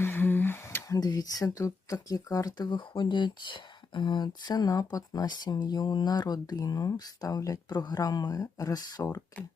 Угу. Дивіться, тут такі карти виходять. Е, Це напад на сім'ю, на родину. Ставлять програми розсорки,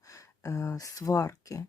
е, сварки,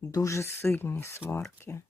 дуже сильні сварки.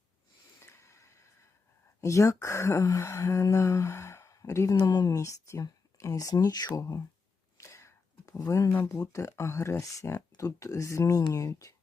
Як е, на рівному місці, з нічого. Повинна бути агресія. Тут змінюють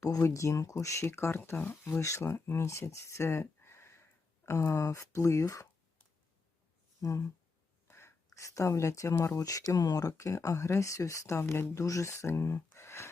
поведінку. Ще карта вийшла місяць. Це е, вплив. Ставлять оморочки, мороки, агресію ставлять дуже сильно.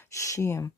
Ще е,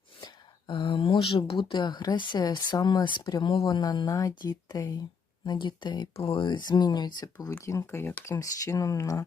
може бути агресія саме спрямована на дітей. На дітей. Змінюється поведінка якимсь чином на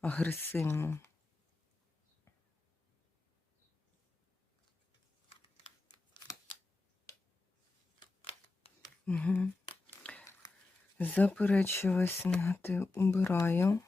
агресивну. Угу. Заперечилась негатив. Убираю.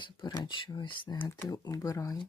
Заперечилась негатив. Убираю.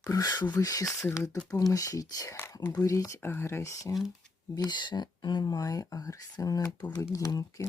Прошу вищі сили, допоможіть. Уберіть агресію. Більше немає агресивної поведінки.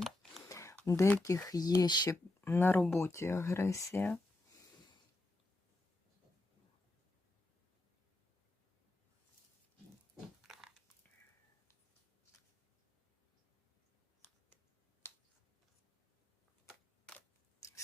У деяких є ще на роботі агресія.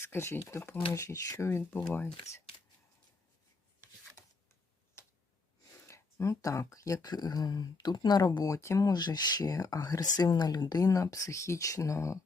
Скажіть, допоможіть, що відбувається? Ну так, як е, тут на роботі може ще агресивна людина, психічно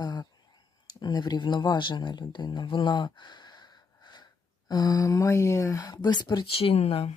е, неврівноважена людина. Вона е, має безпричинна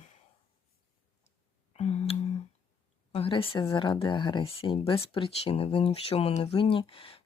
агресія заради агресії, без причини. Ви ні в чому не винні.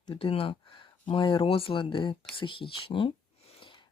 Людина має розлади психічні.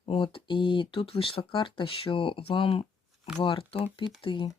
От, і тут вийшла карта, що вам варто піти.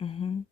Угу.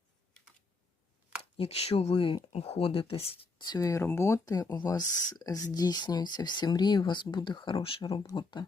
Якщо ви уходите з цієї роботи, у вас здійснюються всі мрії, у вас буде хороша робота.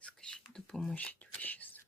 Скажіть, допоможіть сили.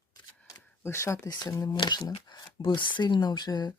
Лишатися не можна, бо сильно вже.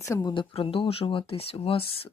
Це буде продовжуватись. У вас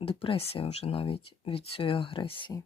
депресія вже навіть від цієї агресії.